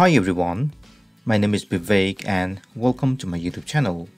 Hi everyone, my name is Bibek and welcome to my YouTube channel.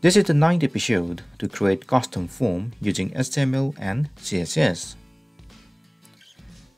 This is the ninth episode to create custom form using HTML and CSS.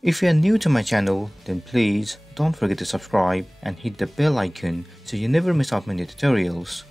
If you are new to my channel, then please don't forget to subscribe and hit the bell icon so you never miss out my new tutorials.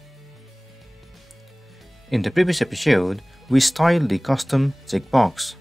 In the previous episode, we styled the custom checkbox.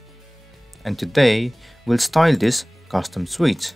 And today, we'll style this custom switch.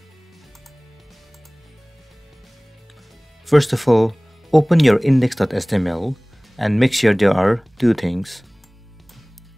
First of all, open your index.html and make sure there are two things.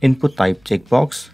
Input type checkbox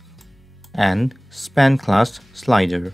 and span class slider.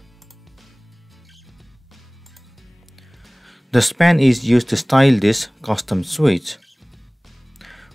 The span is used to style this custom switch.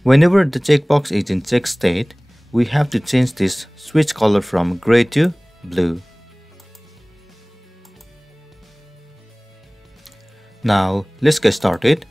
Whenever the checkbox is in check state, we have to change this switch color from gray to blue. Now let's get started.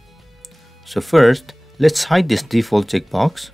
So first, let's hide this default checkbox.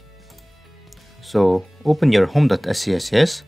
So open your home.scss.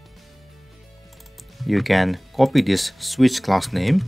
You can copy this switch class name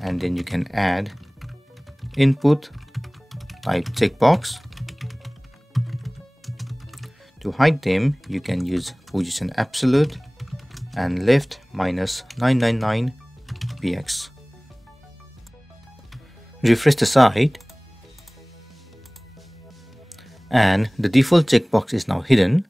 and then you can add input type checkbox. To hide them, you can use position absolute and left minus 999 px. Refresh the site and the default checkbox is now hidden.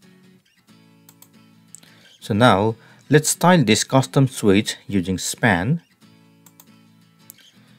So now let's style this custom switch using span.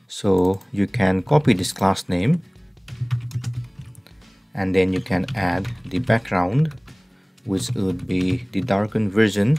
So you can copy this class name and then you can add the background which would be the darkened version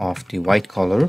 of the white color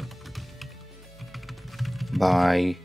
by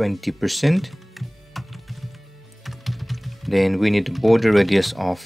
20% then we need a border radius of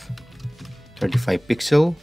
35 pixel.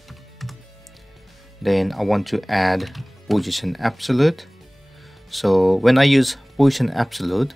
Then I want to add position absolute. So when I use position absolute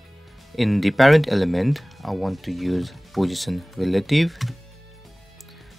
in the parent element I want to use position relative.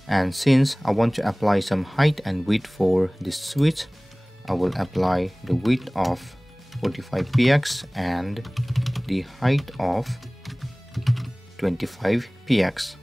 And since I want to apply some height and width for this switch I will apply the width of 45 px and the height of 25 px.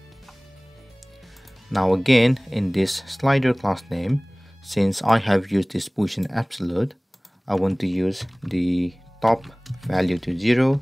Now again in this slider class name since I have used this position absolute I want to use the top value to 0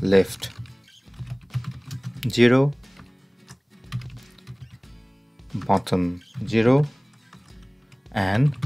left 0 bottom 0 and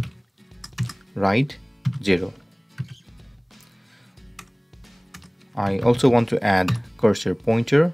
right 0 I also want to add cursor pointer.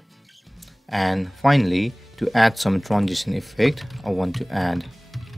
And finally to add some transition effect I want to add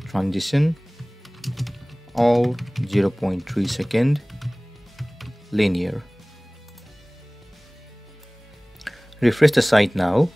transition. All 0.3 second linear. Refresh the site now.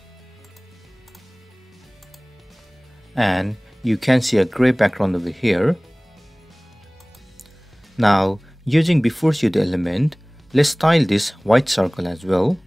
And you can see a gray background over here. Now using before pseudo element let's style this white circle as well.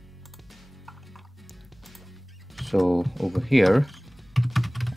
So over here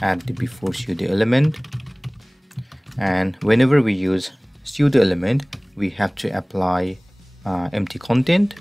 add the before pseudo element. And whenever we use pseudo element we have to apply uh, empty content.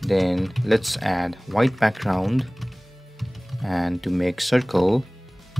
Then let's add white background. And to make circle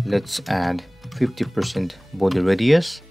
let's add 50% border radius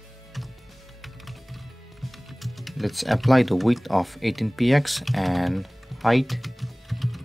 let's apply the width of 18px and height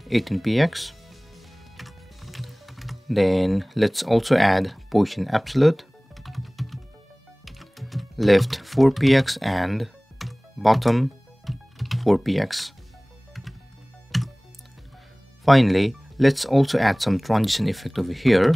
18px then let's also add position absolute left 4px and bottom 4px finally let's also add some transition effect over here.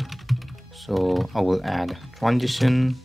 So I will add transition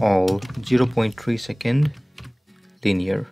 all 0.3 second linear.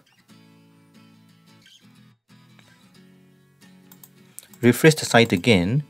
Refresh the site again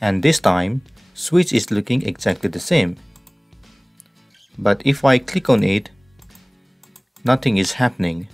and this time switch is looking exactly the same. But if I click on it, nothing is happening.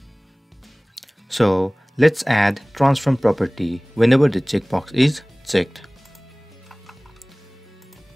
So let's add transform property whenever the checkbox is checked.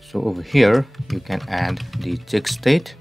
So over here you can add the check state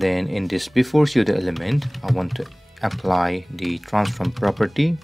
then in this before pseudo element I want to apply the transform property.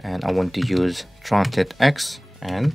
And I want to use translate x and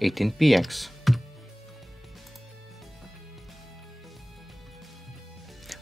18px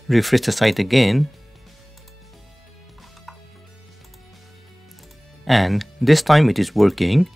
refresh the site again. And this time it is working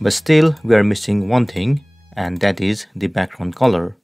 but still we are missing one thing and that is the background color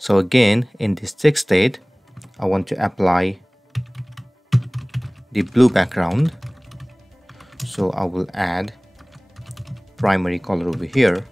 so again in this check state I want to apply the blue background. So I will add primary color over here.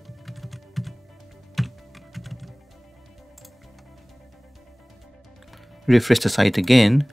Refresh the site again.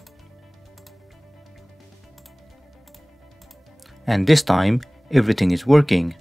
And this time everything is working.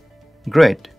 Great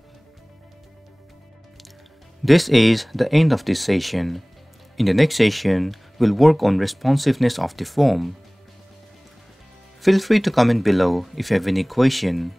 this is the end of this session in the next session we'll work on responsiveness of the form feel free to comment below if you have any question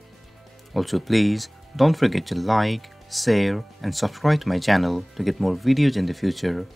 also please don't forget to like share and subscribe to my channel to get more videos in the future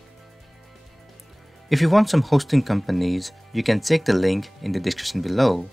if you want some hosting companies, you can check the link in the description below.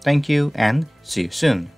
Thank you and see you soon.